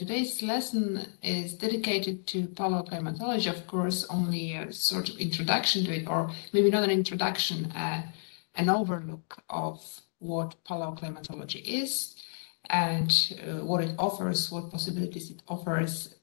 today's lesson is dedicated to paleoclimatology, of course, only a sort of introduction to it, or maybe not an introduction, uh, an overlook of what paleoclimatology is and uh, what it offers, what possibilities it offers,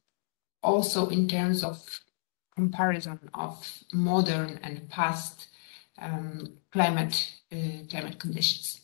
also in terms of comparison of modern and past um, climate, uh, climate conditions.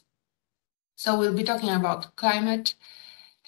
So we'll be talking about climate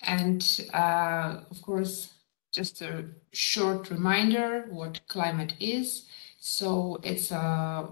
and uh, of course, just a short reminder what climate is. So it's a,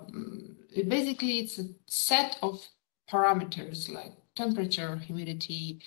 basically it's a set of parameters like temperature, humidity,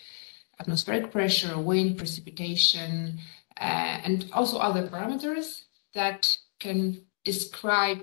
atmospheric pressure, wind, precipitation, uh, and also other parameters that can describe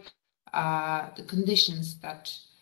uh, the conditions that uh,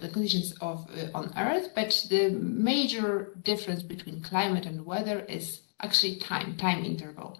the conditions of uh, on Earth, but the major difference between climate and weather is actually time, time interval.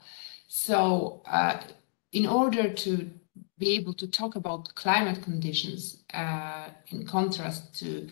So uh, in order to be able to talk about climate conditions uh, in contrast to,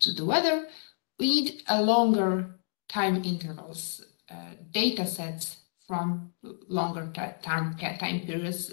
to the weather, we need a longer time intervals, uh, data sets from longer time, time periods.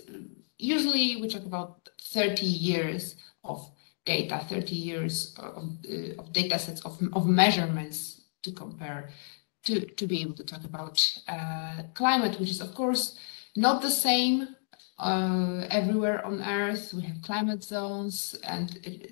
Usually we talk about 30 years of data, 30 years of, uh, of data sets of, of measurements to compare to, to be able to talk about uh, climate, which is of course not the same uh, everywhere on Earth. We have climate zones and it,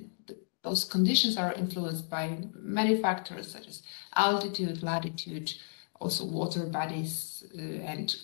those conditions are influenced by many factors such as altitude, latitude, also water bodies uh, and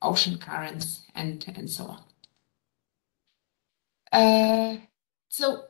ocean currents and, and so on. Uh, so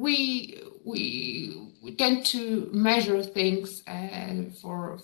we we we tend to measure things uh, for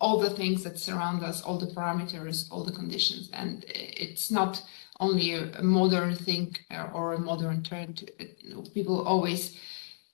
all the things that surround us, all the parameters, all the conditions, and it's not only a, a modern thing or a modern trend. People always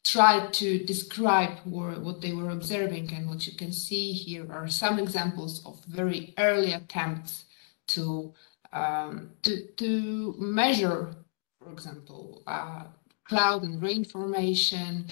try to describe what they were observing, and what you can see here are some examples of very early attempts to um, to, to measure, for example, uh, cloud and rain formation,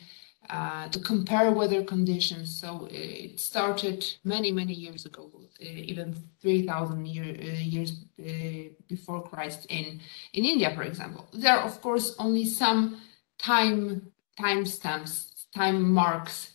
uh, to compare weather conditions. So uh, it started many, many years ago, uh, even 3,000 year, uh, years uh, before Christ in, in India, for example. There are, of course, only some time timestamps, time marks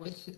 with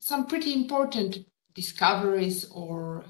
some pretty important discoveries or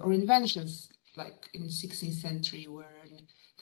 or inventions, like in 16th century, where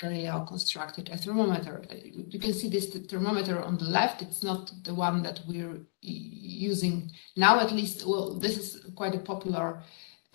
Galileo constructed a thermometer. You can see this thermometer on the left. It's not the one that we're using now, at least. Well, this is quite a popular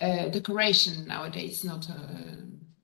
uh, decoration nowadays. Not uh,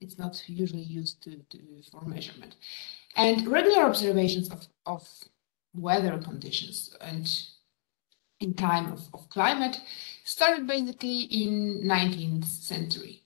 it's not usually used to, to, for measurement. And regular observations of, of weather conditions and in time of, of climate started basically in 19th century.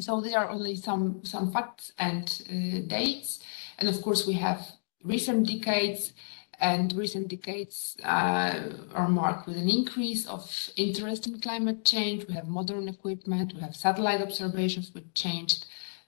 So there are only some, some facts and uh, dates. And of course, we have recent decades and recent decades uh, are marked with an increase of interest in climate change. We have modern equipment, we have satellite observations which changed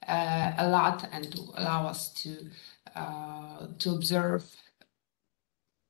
uh, a lot and allow us to, uh, to observe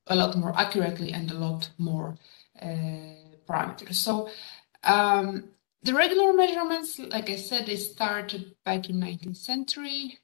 a lot more accurately and a lot more uh, parameters. So um, the regular measurements, like I said, they started back in 19th century.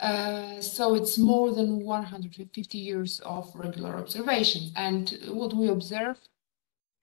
Uh, so it's more than 150 years of regular observations. And what we observe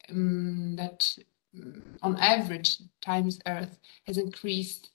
um, that um, on average times Earth has increased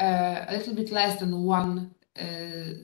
uh, a little bit less than one uh,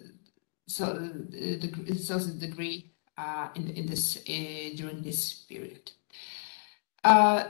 so, uh, degree, Celsius degree uh, in, in this uh, during this period.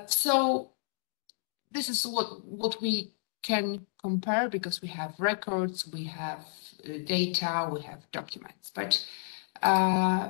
so this is what what we can compare because we have records, we have uh, data, we have documents. But uh,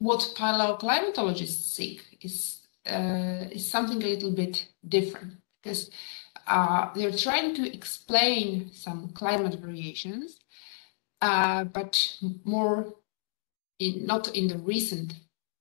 what paleoclimatologists seek is uh, is something a little bit different because uh, they're trying to explain some climate variations, uh, but more in not in the recent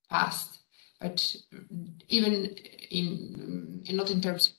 past, but even in, in not in terms of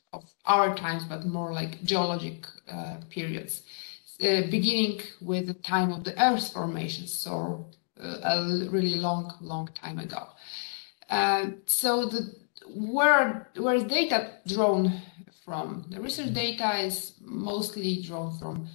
our times, but more like geologic uh, periods, uh, beginning with the time of the Earth's formation, so uh, a really long, long time ago. Uh, so the, where where is data drawn from? The research data is mostly drawn from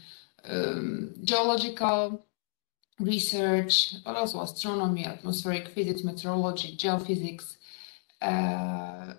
um, geological research, but also astronomy, atmospheric physics, meteorology, geophysics, uh,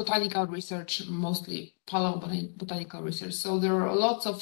botanical research, mostly paleobotanical research. So there are lots of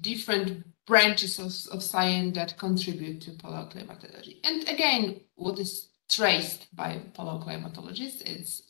different branches of, of science that contribute to paleoclimatology. And again, what is traced by paleoclimatologists is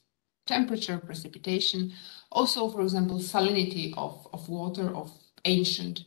temperature, precipitation, also, for example, salinity of, of water, of ancient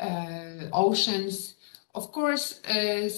uh, oceans. Of course, uh,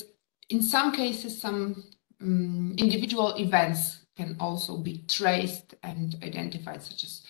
in some cases, some um, individual events can also be traced and identified, such as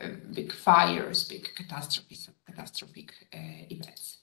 uh, big fires, big catastrophes, catastrophic uh, events.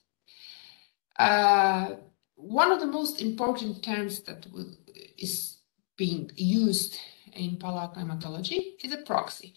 Uh, one of the most important terms that will, is being used in paleoclimatology is a proxy.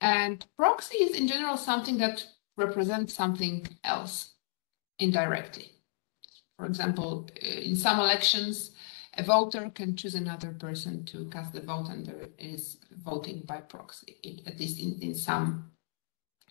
And proxy is in general something that represents something else indirectly. For example, in some elections, a voter can choose another person to cast the vote and there is voting by proxy. It, at least in, in some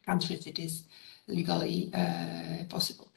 countries, it is legally uh, possible.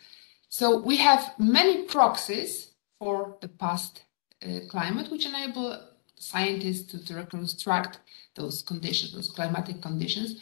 So we have many proxies for the past uh, climate, which enable scientists to, to, reconstruct those conditions, those climatic conditions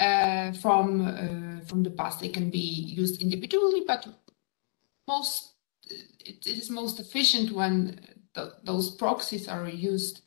uh, from uh, from the past. They can be used individually, but most it, it is most efficient when th those proxies are used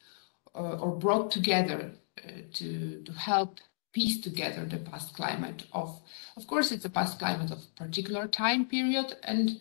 uh, or brought together uh, to to help piece together the past climate of, of course, it's a past climate of particular time period and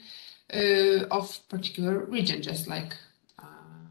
uh, of particular region, just like, uh,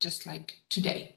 just like today.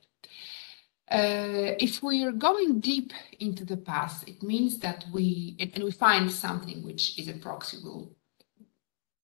Uh, if we are going deep into the past, it means that we, and we find something which is a proxy, we'll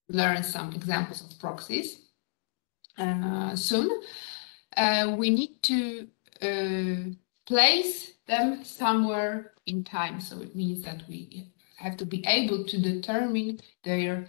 learn some examples of proxies soon. Uh, we need to uh, place them somewhere in time. So it means that we have to be able to determine their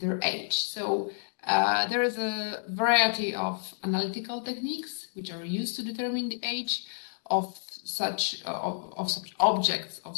their age. So uh, there is a variety of analytical techniques which are used to determine the age of such uh, of, such objects of,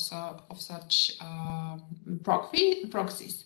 of such um, proxies.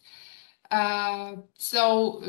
Uh, so,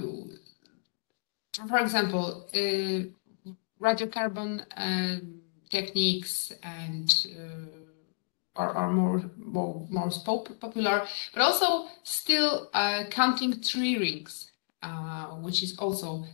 for example, uh, radiocarbon um, techniques and uh, are, are more, more, more popular, but also still uh, counting tree rings, uh, which is also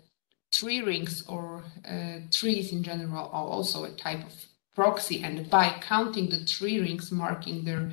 tree rings or uh, trees in general are also a type of proxy. And by counting the tree rings marking their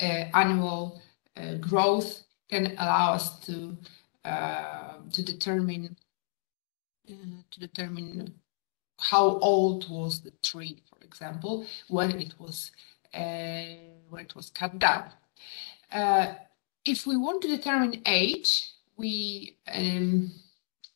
uh, annual uh, growth can allow us to to determine to determine how old was the tree, for example, when it was uh, when it was cut down. Uh, if we want to determine age, we um,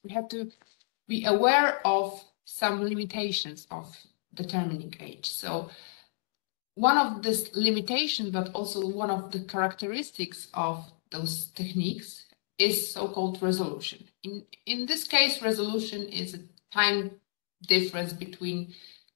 we have to be aware of some limitations of determining age. So one of these limitations, but also one of the characteristics of those techniques is so-called resolution. In, in this case, resolution is a time difference between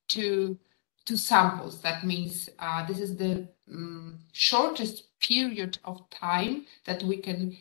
two two samples. That means uh, this is the um, shortest period of time that we can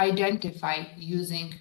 identify using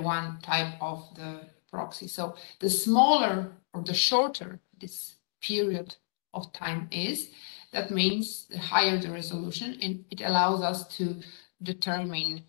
one type of the proxy. So the smaller or the shorter this period of time is, that means the higher the resolution and it allows us to determine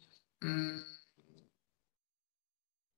um,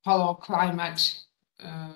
paleoclimate uh,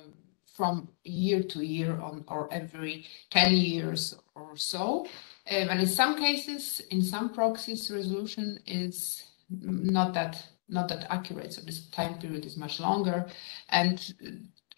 from year to year on or every 10 years or so. Uh, but in some cases, in some proxies, resolution is not that not that accurate. So this time period is much longer, and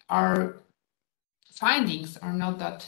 our findings are not that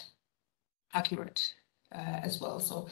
accurate uh, as well. So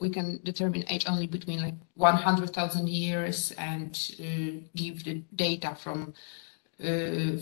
we can determine age only between like 100,000 years and uh, give the data from uh,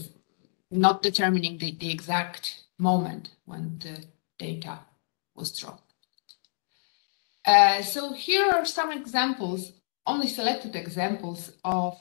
not determining the, the exact moment when the data was dropped. Uh, so here are some examples, only selected examples of,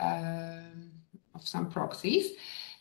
um, of some proxies.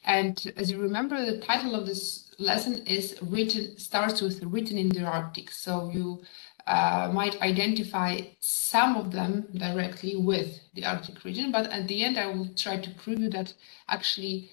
And as you remember, the title of this lesson is written, starts with written in the Arctic. So you uh, might identify some of them directly with the Arctic region, but at the end I will try to prove you that actually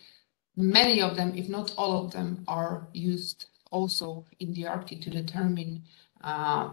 many of them, if not all of them, are used also in the Arctic to determine uh,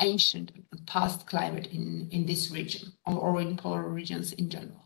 ancient past climate in, in this region or, or in polar regions in general.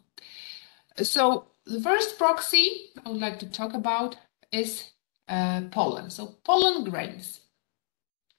So the first proxy I would like to talk about is uh, pollen. So pollen grains.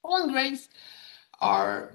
Pollen grains are,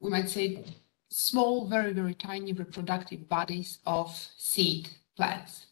we might say, small, very, very tiny reproductive bodies of seed plants.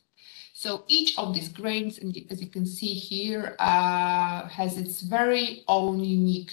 So each of these grains, and as you can see here, uh, has its very own unique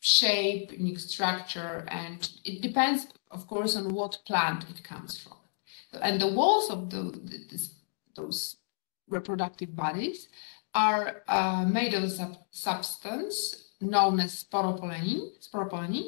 shape, unique structure, and it depends, of course, on what plant it comes from. And the walls of the, this, those reproductive bodies are uh, made of a substance known as sporopollenin, sporopollenin.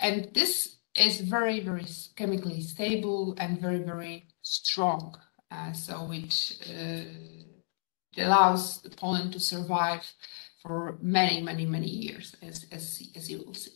And this is very, very chemically stable and very, very strong. Uh, so it, uh, allows the pollen to survive for many, many, many years, as, as, as you will see.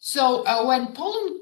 So uh, when pollen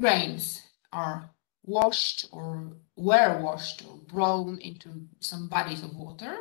grains are washed or were washed or blown into some bodies of water,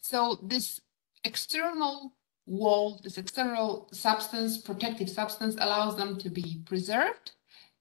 so this external wall, this external substance, protective substance, allows them to be preserved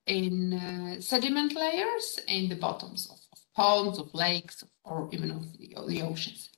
in uh, sediment layers in the bottoms of, of, ponds, of lakes, or even of the, of the oceans.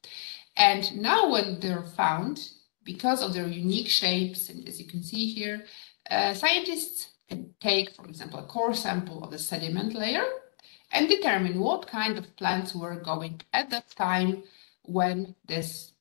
And now when they're found, because of their unique shapes, and as you can see here, uh, scientists can take, for example, a core sample of the sediment layer and determine what kind of plants were going at that time when this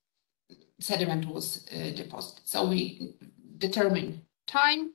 sediment was uh, deposited. So we determine time,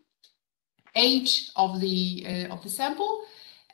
age of the uh, of the sample,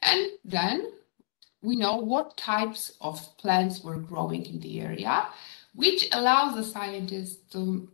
and then we know what types of plants were growing in the area, which allows the scientists to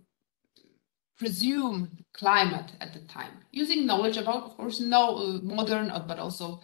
presume climate at the time, using knowledge about, of course, no uh, modern but also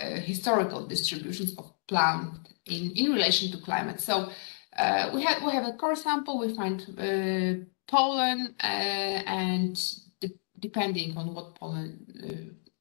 uh, historical distributions of plant in, in relation to climate. So uh, we have we have a core sample. We find uh, pollen, uh, and de depending on what pollen uh,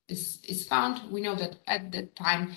is is found, we know that at that time,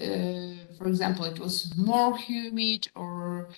uh, for example, it was more humid or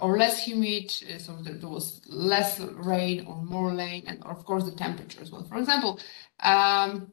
or less humid, so there was less rain or more rain, and of course the temperature as well. For example, um,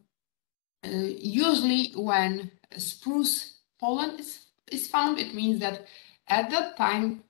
usually when spruce pollen is is found, it means that at that time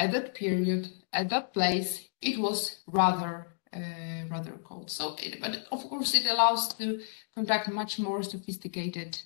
at that period, at that place, it was rather uh, rather cold. So, it, but of course, it allows to conduct much more sophisticated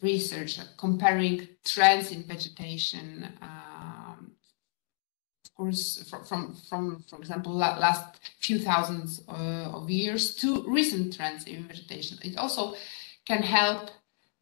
research, comparing trends in vegetation. Um, of course, from, from, from for example, last few thousands uh, of years to recent trends in vegetation. It also can help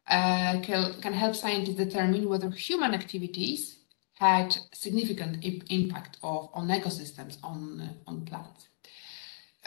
uh, can, can help scientists determine whether human activities had significant impact of, on ecosystems, on, uh, on plants.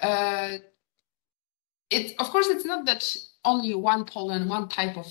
Uh, it, of course, it's not that only one pollen, one type of,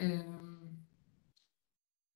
um,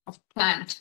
of plant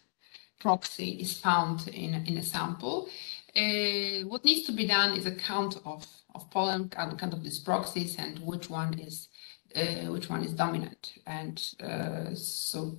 proxy is found in, in a sample. Uh, what needs to be done is a count of, of pollen, count, of these proxies and which one is uh, which one is dominant. And uh, so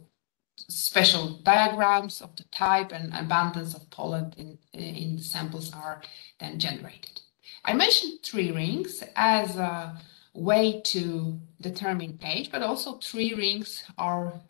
special diagrams of the type and abundance of pollen in, in the samples are then generated. I mentioned tree rings as a way to determine age, but also tree rings are,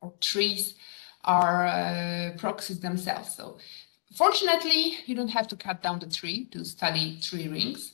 or trees are uh, proxies themselves. So fortunately, you don't have to cut down the tree to study tree rings.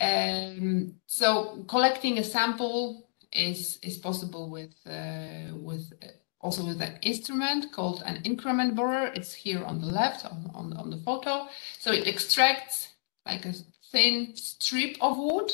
Um, so collecting a sample is is possible with uh, with also with an instrument called an increment borer. It's here on the left on, on, on the photo. So it extracts like a thin strip of wood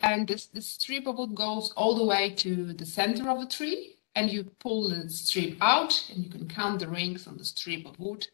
and this, this strip of wood goes all the way to the center of the tree and you pull the strip out and you can count the rings on the strip of wood.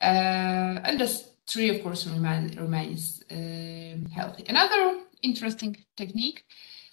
Uh, and the tree, of course, remain, remains uh, healthy. Another interesting technique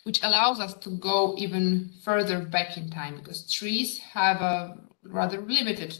which allows us to go even further back in time because trees have a rather limited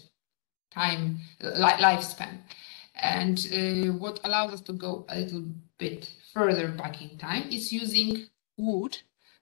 time li- lifespan. And uh, what allows us to go a little bit further back in time is using wood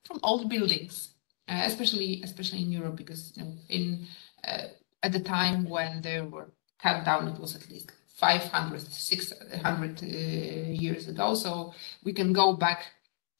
from old buildings, uh, especially especially in Europe, because you know, in uh, at the time when they were cut down, it was at least 500, 600 uh, years ago. So we can go back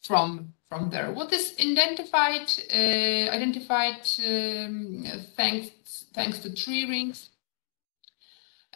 from from there. What is identified uh, identified um, thanks thanks to tree rings?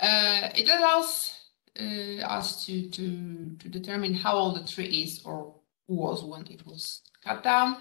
Uh, it allows uh, us to, to to determine how old the tree is or was when it was cut down,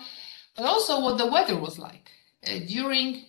but also what the weather was like uh, during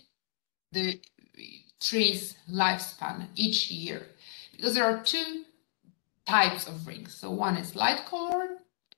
the tree's lifespan each year, because there are two types of rings. So one is light colored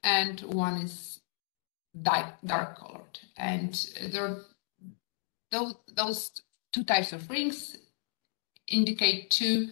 and one is dark, dark colored. And there, those, those two types of rings indicate two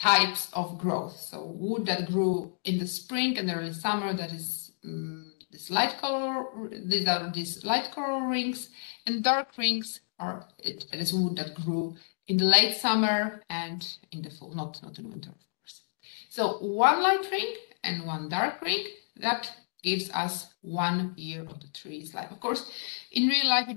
types of growth. So wood that grew in the spring and early summer, that is um, this light color, these are these light color rings, and dark rings are it, it is wood that grew in the late summer and in the fall, not, not in winter, of course. So one light ring and one dark ring, that gives us one year of the tree's life. Of course, in real life, it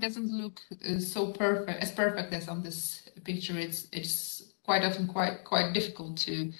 doesn't look uh, so perfect as perfect as on this picture. It's it's quite often quite quite difficult to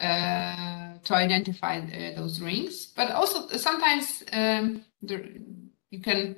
uh, to identify uh, those rings. But also sometimes um, there, you can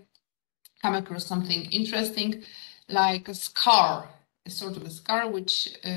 come across something interesting, like a scar, sort of a scar which uh,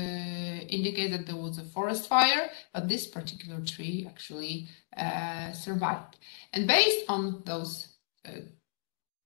indicates that there was a forest fire, but this particular tree actually uh, survived. And based on those uh,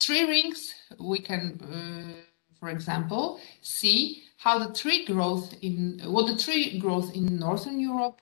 tree rings, we can, uh, for example, see how the tree growth in what the tree growth in Northern Europe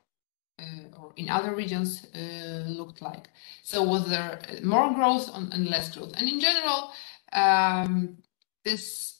uh, or in other regions uh, looked like. So was there more growth on, and less growth? And in general, um, this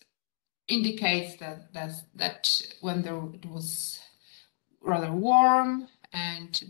indicates that that that when there it was rather warm and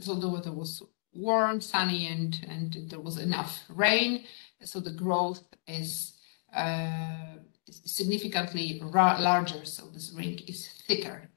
so the weather was warm, sunny, and and there was enough rain, so the growth is uh, significantly larger. So this ring is thicker.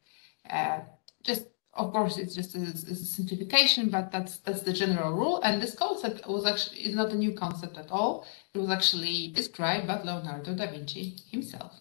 Uh, just of course, it's just a, a, simplification, but that's that's the general rule. And this concept was actually is not a new concept at all. It was actually described by Leonardo da Vinci himself.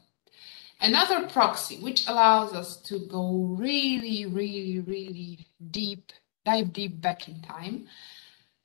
Another proxy which allows us to go really, really, really deep dive deep back in time,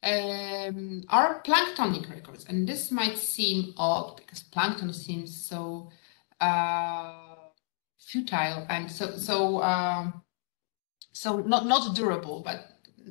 um, are planktonic records. And this might seem odd because plankton seems so uh, futile and so so um, so not not durable, but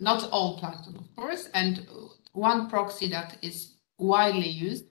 not all plankton, of course. And one proxy that is widely used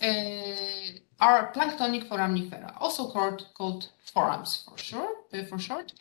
uh, are planktonic foraminifera, also called called forams for sure uh, for short.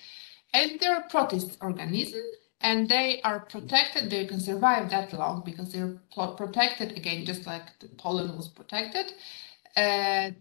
And they're protist organism, and they are protected. They can survive that long because they're protected again, just like the pollen was protected. Uh,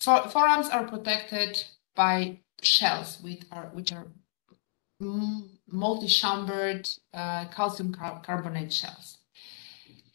for, forams are protected by shells, which are which are multi-chambered uh, calcium car carbonate shells.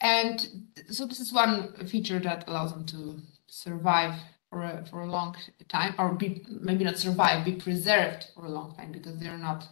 And so this is one feature that allows them to survive for a, for a long time, or be maybe not survive, be preserved for a long time because they're not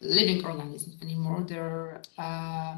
living organisms anymore. They're uh,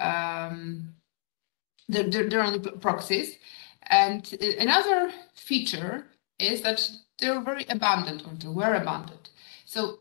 um, they're, they're, only proxies. And another feature is that they're very abundant, or they were abundant. So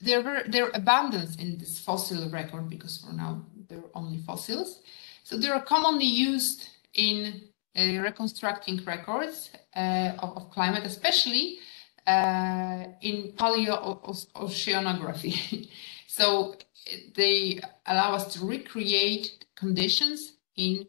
their their abundance in this fossil record, because for now they're only fossils. So they are commonly used in uh, reconstructing records uh, of, of, climate, especially uh, in paleoceanography. So they allow us to recreate conditions in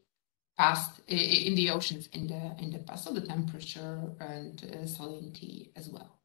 past in the oceans in the in the past, so the temperature and uh, salinity as well.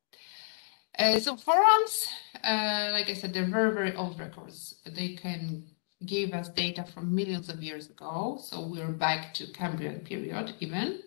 Uh, so forams, uh, like I said, they're very very old records. They can give us data from millions of years ago. So we're back to Cambrian period even,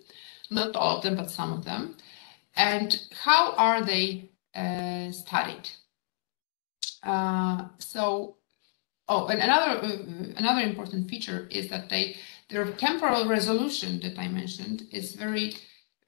not all of them, but some of them. And how are they uh, studied? Uh, so, oh, and another uh, another important feature is that they their temporal resolution that I mentioned is very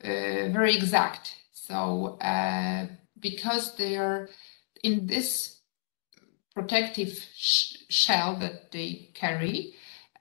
uh, very exact. So uh, because they are in this protective sh shell that they carry,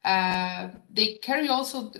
uh, they carry also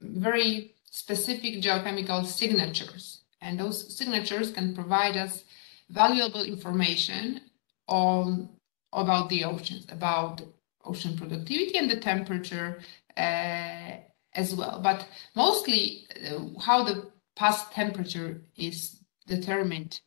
very specific geochemical signatures. And those signatures can provide us valuable information on about the oceans, about ocean productivity and the temperature uh, as well. But mostly uh, how the past temperature is determined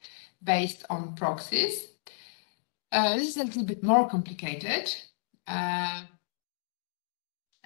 based on proxies. Uh, this is a little bit more complicated. Uh,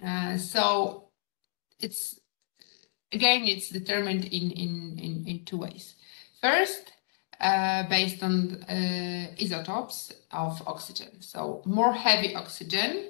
uh, so it's again, it's determined in, in, in, in two ways. First, uh, based on uh, isotopes of oxygen. So more heavy oxygen,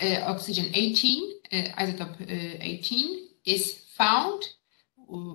oxygen 18, uh, isotope uh, 18 is found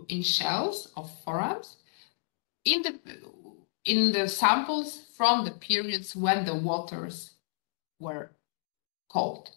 in shells of forams in the in the samples from the periods when the waters were cold.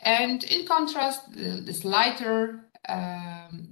And in contrast, this lighter um,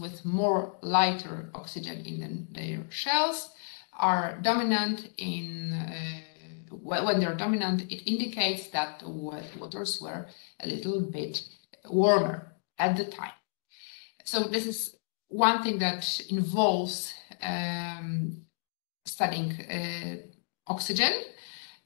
with more lighter oxygen in their shells are dominant in uh, when they're dominant, it indicates that the waters were a little bit warmer at the time. So this is one thing that involves um, studying uh, oxygen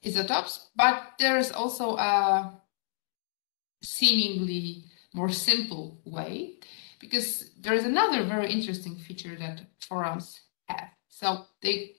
isotopes, but there's also a seemingly more simple way because there is another very interesting feature that forams have. So they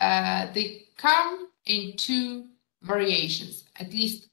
uh, they come in two variations, at least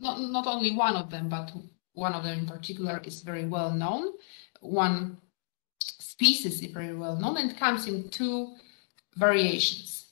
not, not only one of them, but one of them in particular is very well known. One species is very well known and comes in two variations.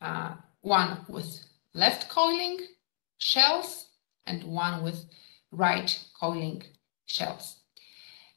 Uh, one with left coiling shells and one with right coiling shells.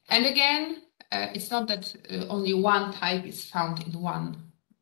And again, uh, it's not that uh, only one type is found in one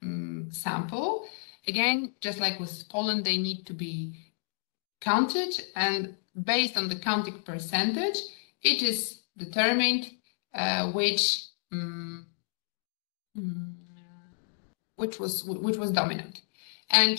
um, sample. Again, just like with pollen, they need to be counted and based on the counting percentage, it is determined uh, which um, which was which was dominant. And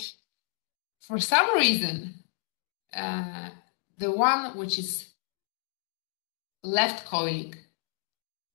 for some reason, uh, the one which is left coiling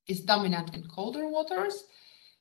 is dominant in colder waters,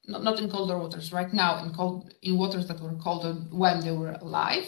not, not in colder waters right now, in cold in waters that were colder when they were alive.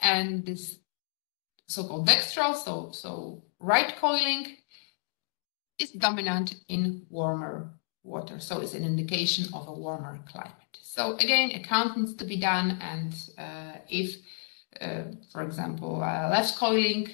And this so-called dextral, so so right coiling, is dominant in warmer water. So it's an indication of a warmer climate. So again, a count needs to be done, and uh, if, uh, for example, uh, left coiling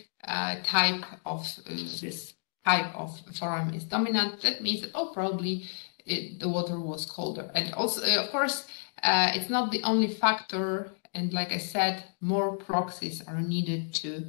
type of uh, this type of foram is dominant, that means that, oh, probably it, the water was colder. And also, uh, of course, uh, it's not the only factor. And like I said, more proxies are needed to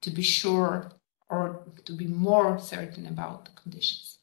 to be sure or to be more certain about the conditions.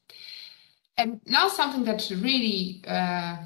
And now something that really uh,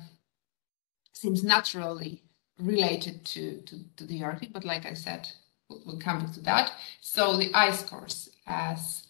seems naturally related to, to, to the Arctic, but like I said, we'll come back to that. So the ice cores as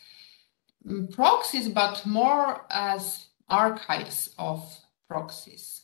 mm, proxies, but more as archives of proxies.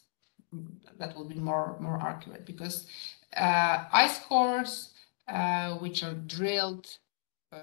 That will be more, more accurate because uh, ice cores, uh, which are drilled uh,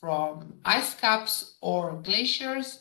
from ice caps or glaciers,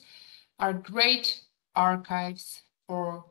are great archives for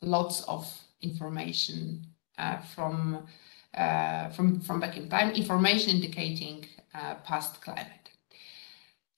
lots of information uh, from uh, from, from back in time, information indicating uh, past climate.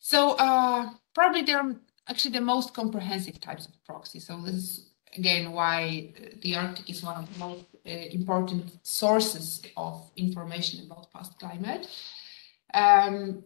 So probably they're actually the most comprehensive types of proxy. So this is again why the Arctic is one of the most uh, important sources of information about past climate. Um,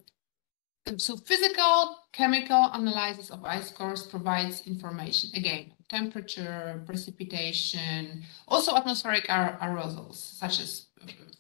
so physical, chemical analysis of ice cores provides information again temperature, precipitation, also atmospheric aerosols such as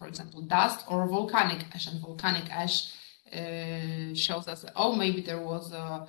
for example, dust or volcanic ash. And volcanic ash uh, shows us, oh, maybe there was a,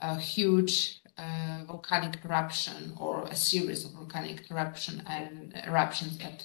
a huge uh, volcanic eruption or a series of volcanic eruption and eruptions at,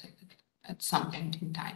at some point in time.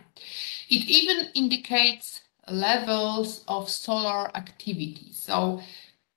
It even indicates levels of solar activity. So,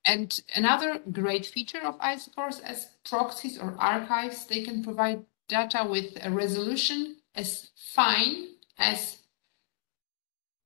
and another great feature of ice cores as proxies or archives, they can provide data with a resolution as fine as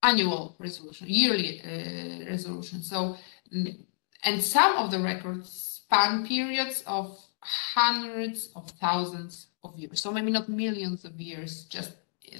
annual resolution, yearly uh, resolution. So, mm, and some of the records span periods of hundreds of thousands of years. So maybe not millions of years, just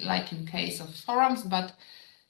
like in case of forams, but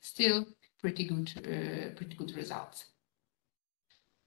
still pretty good, uh, pretty good results.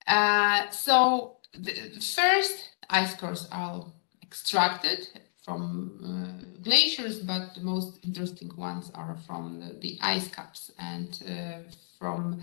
Uh, so the first ice cores are extracted from uh, glaciers, but the most interesting ones are from the, the ice caps and uh, from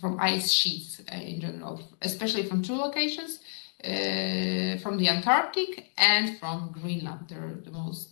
from ice sheets in general, especially from two locations, uh, from the Antarctic and from Greenland. They're the most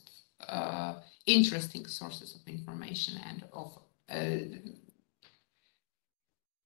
uh, interesting sources of information and of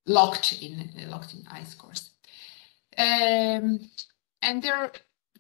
locked in locked in ice cores. Um, and they're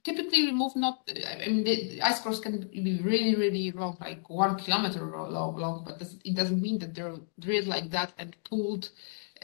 typically removed not, I mean, the ice cores can be really, really long, like one kilometer long, long but it doesn't mean that they're drilled like that and pulled.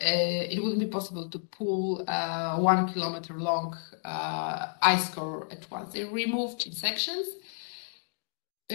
Uh, it wouldn't be possible to pull uh, one kilometer long uh, ice core at once. They're removed in sections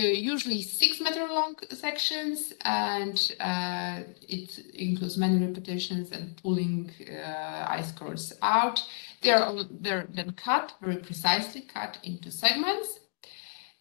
usually six meter long sections and uh, it includes many repetitions and pulling uh, ice cores out. They're, they're then cut, very precisely cut into segments.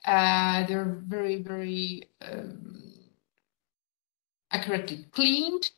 Uh, they're very, very um, accurately cleaned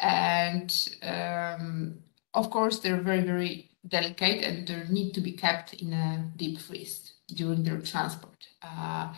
and um, of course they're very, very delicate and they need to be kept in a deep freeze during their transport. Uh,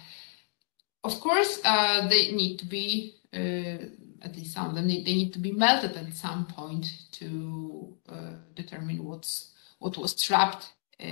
of course, uh, they need to be, uh, at least some of them, they, they need to be melted at some point to uh, determine what's what was trapped, uh,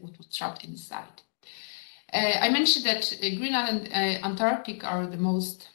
what was trapped inside. Uh, I mentioned that uh, Greenland and Antarctic are the most,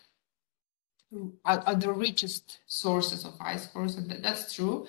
are, are, the richest sources of ice cores, and that, that's true.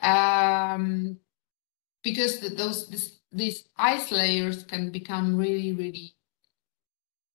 Um, because the, those this, these ice layers can become really, really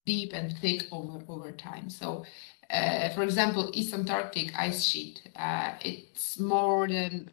deep and thick over, over time. So, uh, for example, East Antarctic ice sheet, uh, it's more than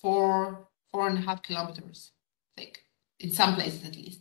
four, four and a half kilometers thick, in some places at least.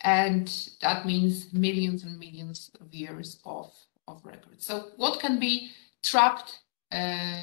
And that means millions and millions of years of, of records. So what can be trapped, uh,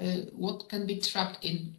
uh what can be trapped in,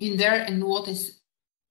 in there and what is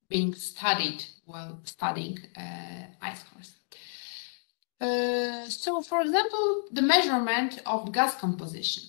being studied while studying uh, ice cores. Uh, so, for example, the measurement of gas composition.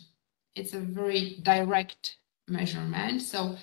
It's a very direct measurement. So,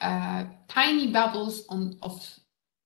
uh, tiny bubbles on, of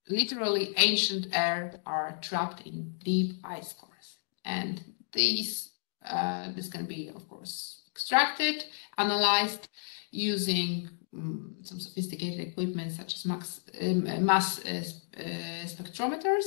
literally ancient air are trapped in deep ice cores. And these, uh, this can be, of course, extracted, analyzed using um, some sophisticated equipment such as max, um, mass uh, uh, spectrometers.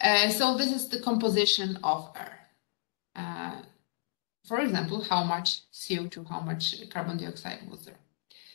Uh, so this is the composition of air. Uh, for example, how much CO2, how much carbon dioxide was there,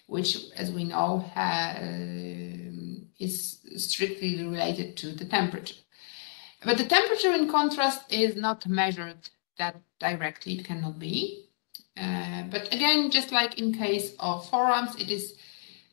which, as we know, is strictly related to the temperature. But the temperature, in contrast, is not measured that directly. It cannot be. Uh, but again, just like in case of forams, it is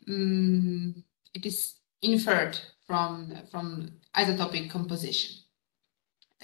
um, it is inferred from from isotopic composition.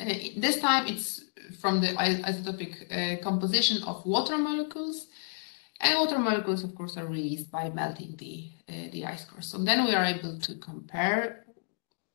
Uh, this time it's from the isotopic uh, composition of water molecules. And water molecules, of course, are released by melting the, uh, the ice core. So then we are able to compare,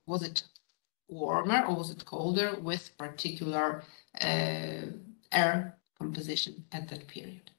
was it warmer or was it colder with particular uh, air composition at that period.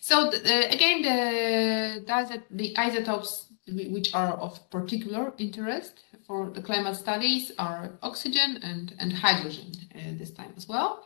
So the, again, the, the, the isotopes which are of particular interest for the climate studies are oxygen and, and hydrogen uh, this time as well.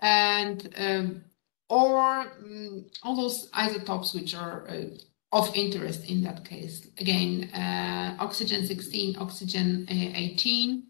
And um, or um, all those isotopes which are uh, of interest in that case. Again, uh, oxygen 16, oxygen uh, 18,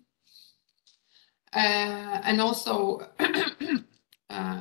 uh, and also uh,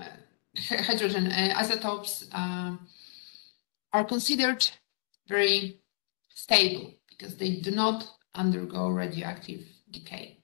hydrogen isotopes um, are considered very stable because they do not undergo radioactive decay.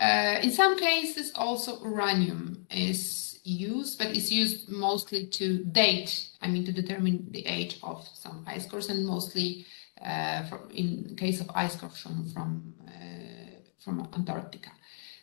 Uh, in some cases, also uranium is used, but it's used mostly to date, I mean, to determine the age of some ice cores, and mostly uh, in case of ice cores from from, uh, from Antarctica.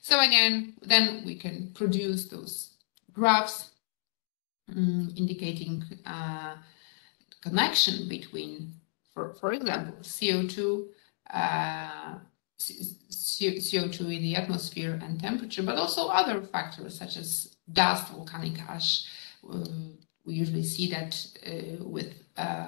So again, then we can produce those graphs um, indicating uh, connection between, for, for example, CO2, uh, CO2 in the atmosphere and temperature, but also other factors such as dust, volcanic ash. Uh, we usually see that uh, with a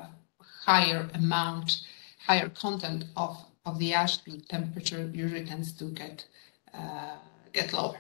higher amount, higher content of, of the ash, the temperature usually tends to get, uh, get lower.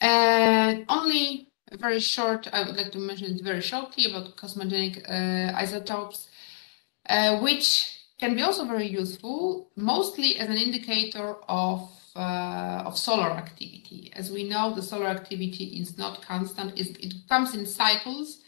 And only very short, I would like to mention it very shortly about cosmogenic uh, isotopes, uh, which can be also very useful, mostly as an indicator of, uh, of solar activity. As we know, the solar activity is not constant, it, it comes in cycles,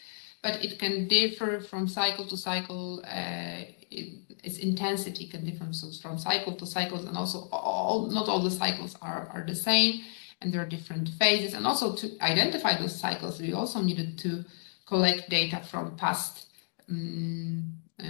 but it can differ from cycle to cycle. Uh, it, its intensity can differ from cycle to cycles, and also all, not all the cycles are, are the same and there are different phases. And also to identify those cycles, we also needed to collect data from past um, uh,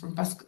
from past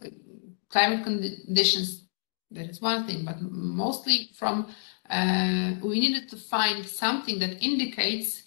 climate conditions. That is one thing, but mostly from uh, we needed to find something that indicates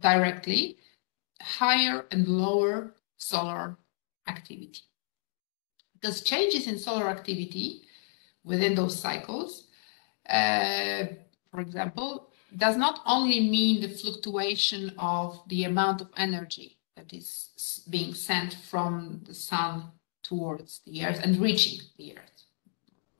directly higher and lower solar activity. Because changes in solar activity within those cycles uh, for example, does not only mean the fluctuation of the amount of energy that is being sent from the sun towards the earth and reaching the earth,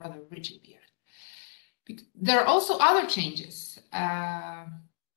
rather reaching the earth. There are also other changes uh,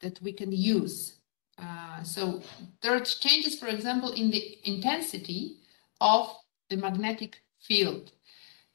that we can use. Uh, so there are changes, for example, in the intensity of the magnetic field.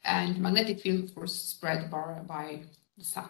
And magnetic field, of course, spread by, by the sun.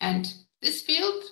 And this field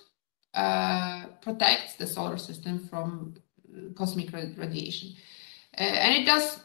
uh, protects the solar system from uh, cosmic radiation. Uh, and it does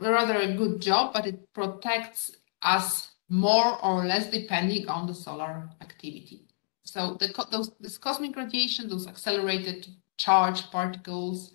rather a good job, but it protects us more or less depending on the solar activity. So the, those, this cosmic radiation, those accelerated charged particles,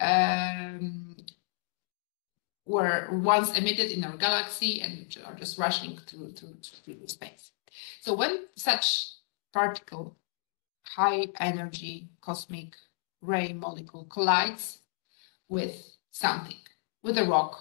um, were once emitted in our galaxy and are just rushing through, through, through space. So when such particle, high energy cosmic ray molecule collides with something, with a rock,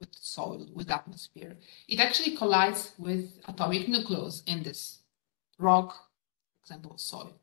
with soil, with atmosphere, it actually collides with atomic nucleus in this rock, for example, soil.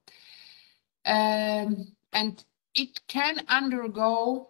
Um, and it can undergo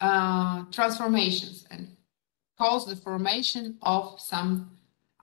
uh, transformations and cause the formation of some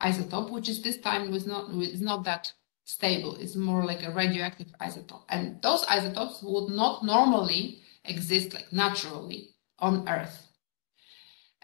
isotope, which is this time was not is not that stable. It's more like a radioactive isotope. And those isotopes would not normally exist like naturally on Earth.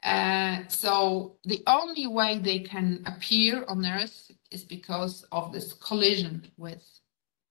Uh, so the only way they can appear on Earth is because of this collision with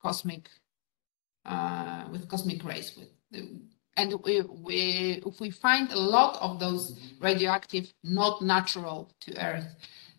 cosmic uh, with cosmic rays. With the, and we, we, if we find a lot of those radioactive, not natural to Earth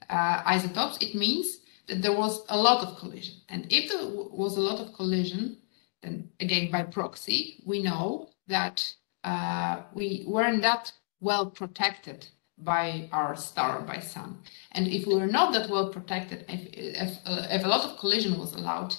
uh, isotopes, it means that there was a lot of collision. And if there was a lot of collision, then again, by proxy, we know that uh, we weren't that well protected by our star, by sun. And if we were not that well protected, if, if, uh, if a lot of collision was allowed,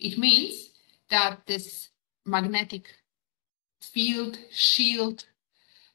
it means that this magnetic field, shield,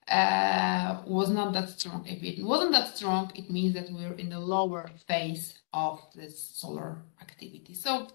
uh, was not that strong. If it wasn't that strong, it means that we're in the lower phase of this solar activity. So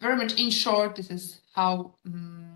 very much in short, this is how um,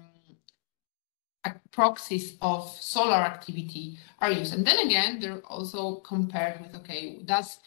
proxies of solar activity are used. And then again, they're also compared with, okay, does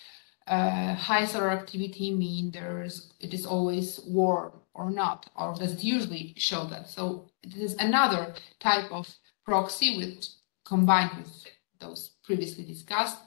uh, high solar activity mean there's it is always warm or not, or does it usually show that? So it is another type of proxy with combined with those previously discussed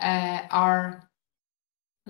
uh, are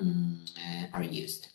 um, uh, are used.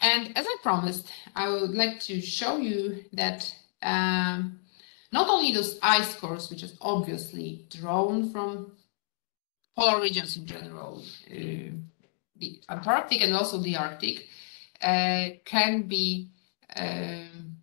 And as I promised, I would like to show you that um, not only those ice cores, which is obviously drawn from polar regions in general, uh, the Antarctic and also the Arctic, uh, can be um,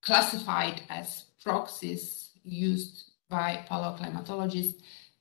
classified as proxies used by paleoclimatologists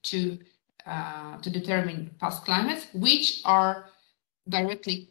to uh, to determine past climates, which are directly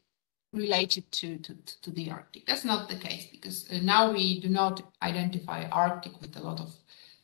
related to, to, to the Arctic. That's not the case because uh, now we do not identify Arctic with a lot of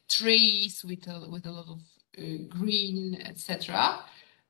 trees, with a, with a lot of uh, green, etc.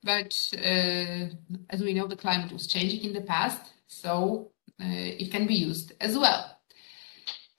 But uh, as we know, the climate was changing in the past, so uh, it can be used as well.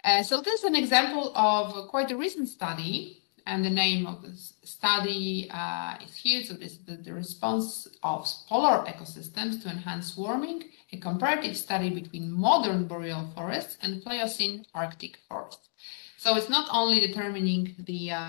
Uh, so this is an example of quite a recent study and the name of the study uh, is here. So this is the, the, response of polar ecosystems to enhance warming, a comparative study between modern boreal forests and Pliocene Arctic forests. So it's not only determining the uh,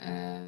uh,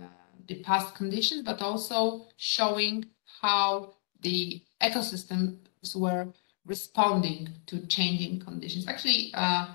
the past conditions, but also showing how the ecosystems were responding to changing conditions. Actually, uh,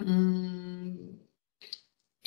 um,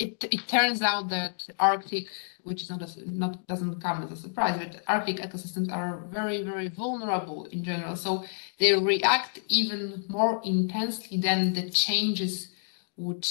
it, it turns out that Arctic, which is not, a, not doesn't come as a surprise, but Arctic ecosystems are very, very vulnerable in general. So they react even more intensely than the changes would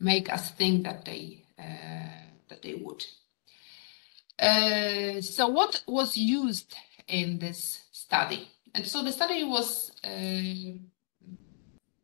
make us think that they uh, that they would. Uh, so what was used in this study? And so the study was uh,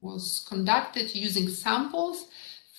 was conducted using samples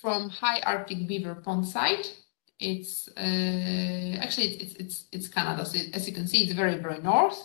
from High Arctic Beaver Pond site. It's uh, actually it's, it's it's Canada. So as you can see, it's very very north.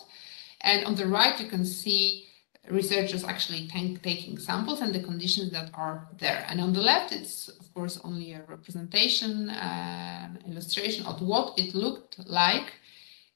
And on the right, you can see researchers actually taking samples and the conditions that are there. And on the left, it's of course only a representation, uh, illustration of what it looked like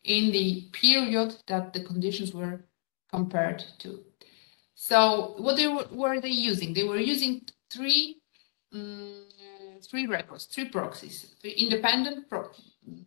in the period that the conditions were compared to. So what they were, were they using? They were using three um, three records, three proxies, three independent pro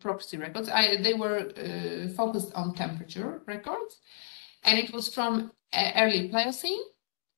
proxy records. I, they were uh, focused on temperature records, and it was from uh, early Pliocene,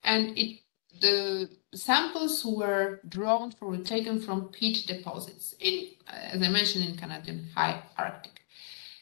and it the samples were drawn were taken from peat deposits in, as I mentioned, in Canadian high Arctic.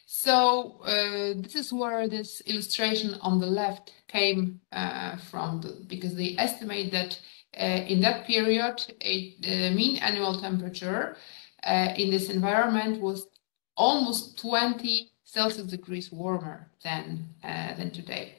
So uh, this is where this illustration on the left came uh, from, the, because they estimate that uh, in that period, the mean annual temperature uh, in this environment was almost 20 Celsius degrees warmer than, uh, than today.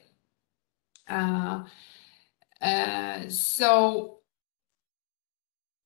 Uh, so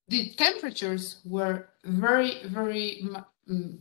the temperatures were very, very, mm,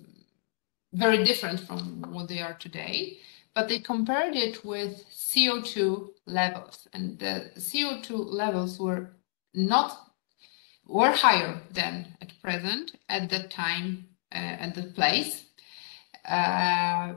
very different from what they are today, but they compared it with CO2 levels, and the CO2 levels were not were higher than at present at that time uh, at that place. Uh,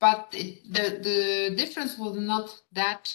but it, the, the difference was not that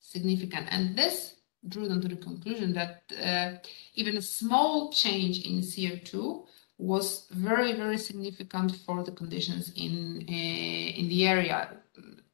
significant. And this drew them to the conclusion that uh, even a small change in CO2 was very, very significant for the conditions in, uh, in the area.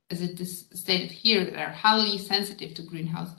As it is stated here, they are highly sensitive to greenhouse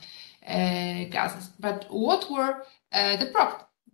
gases. But what were uh, the,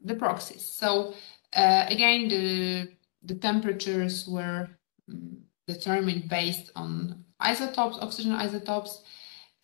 the proxies? So uh, again, the, the temperatures were um, determined based on isotopes, oxygen isotopes,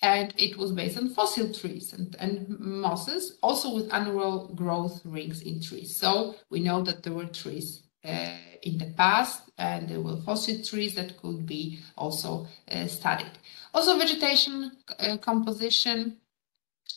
and it was based on fossil trees and, and mosses, also with annual growth rings in trees. So we know that there were trees uh, in the past and there were fossil trees that could be also uh, studied. Also vegetation uh, composition,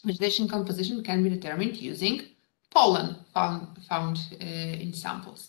vegetation composition can be determined using pollen found, found uh, in samples.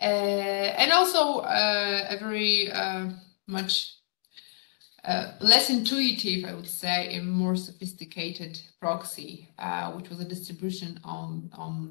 Uh, and also uh, a very much uh, less intuitive, I would say, a more sophisticated proxy, uh, which was a distribution on, on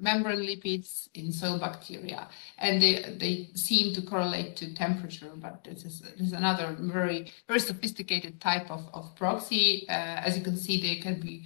membrane lipids in soil bacteria. And they, they seem to correlate to temperature, but this is, this is another very, very sophisticated type of, of proxy. Uh, as you can see, they can be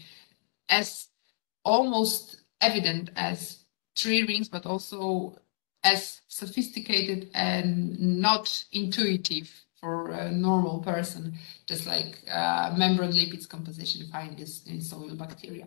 as almost evident as tree rings, but also as sophisticated and not intuitive for a normal person, just like uh, membrane lipids composition find this in soil bacteria.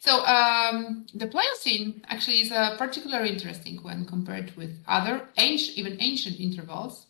So um, the Pliocene actually is uh, particularly interesting when compared with other ancient, even ancient intervals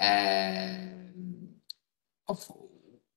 uh, of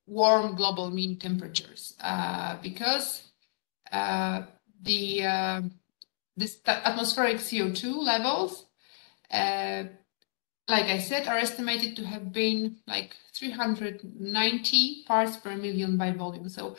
warm global mean temperatures, uh, because uh, the uh, this atmospheric CO2 levels like I said, are estimated to have been like 390 parts per million by volume. So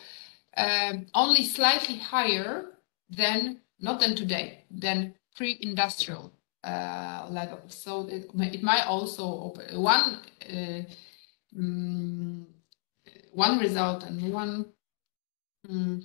um, only slightly higher than, not than today, than pre-industrial uh, level. So it, it might also open one uh, um, one result and one um,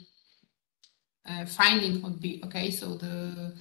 uh, finding would be okay. So the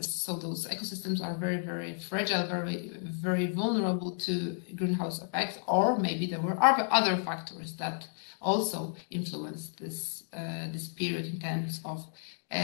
so those ecosystems are very very fragile, very very vulnerable to greenhouse effects, or maybe there were other factors that also influenced this uh, this period in terms of uh,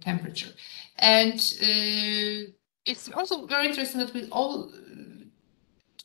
temperature. And uh, it's also very interesting that we all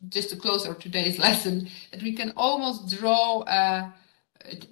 just to close our today's lesson, that we can almost draw, uh,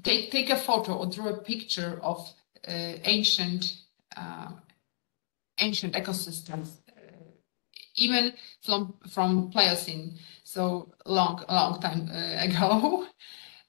take, take a photo or draw a picture of uh, ancient, uh, ancient ecosystems, uh, even from, from Pliocene, so long, long time uh, ago.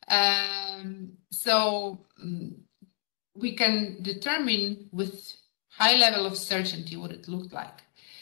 um, so um, we can determine with high level of certainty what it looked like.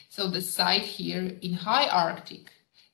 So the site here in high Arctic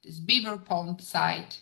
this beaver pond site.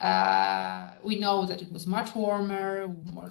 Uh, we know that it was much warmer,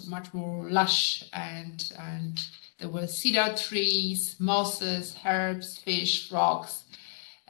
much more lush, and and there were cedar trees, mosses, herbs, fish, frogs,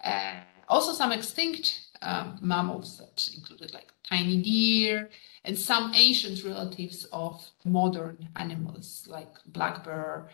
uh, also some extinct um, mammals that included like tiny deer and some ancient relatives of modern animals like black bear,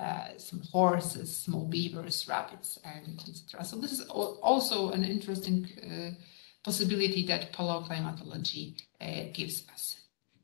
uh, some horses, small beavers, rabbits, and etc. So this is also an interesting uh, possibility that paleoclimatology uh, gives us.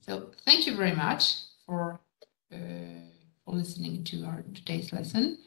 So thank you very much for, uh, for listening to our today's lesson.